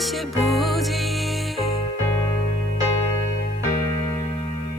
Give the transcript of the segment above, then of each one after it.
się budzi,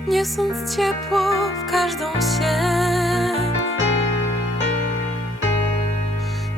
niosąc ciepło w każdą sień.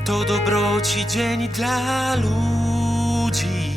To dobroci dzień dla ludzi.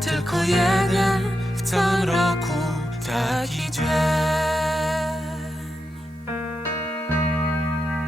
Tylko jeden w całym roku taki dzień.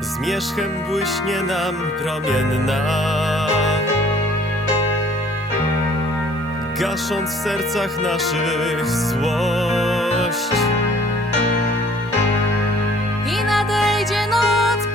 Zmierzchem błyśnie nam promienna Gasząc w sercach naszych złość I nadejdzie noc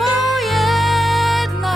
pojednań.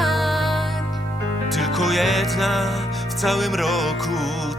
Tylko jedna w całym roku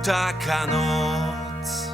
taka noc.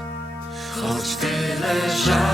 Choć tyle żalu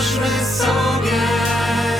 Przekażmy sobie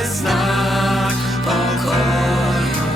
znak pokoju.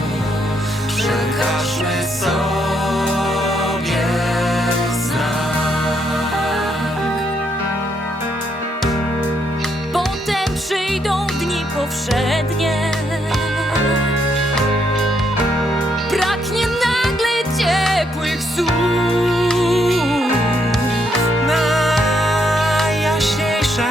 Przekażmy sobie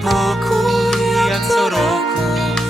i niepokój jak co roku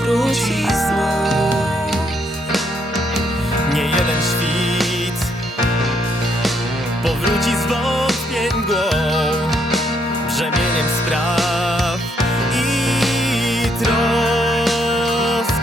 wróci znów. Nie jeden świt Powróci z wątpień mgłą Brzemieniem spraw i trosk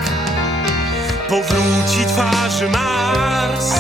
Powróci twarzy Mars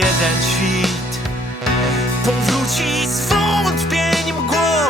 jeden świt powróci z wątpień mgłą.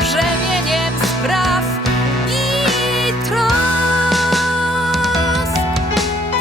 brzemieniem spraw i trosk.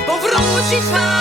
Powróci twarzy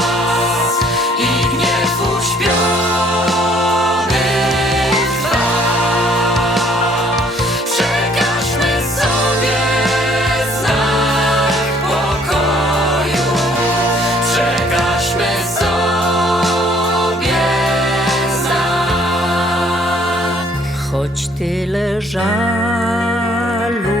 żalu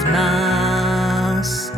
w nas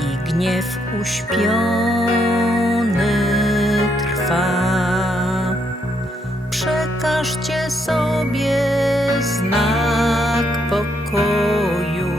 i gniew uśpiony trwa. Przekażcie sobie znak pokoju,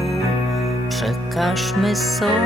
przekażmy sobie